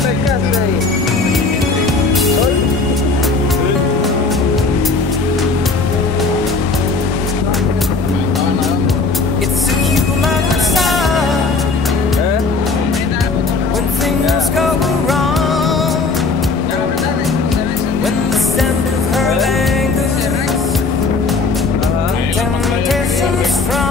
Perfect,